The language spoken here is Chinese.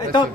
哎，到。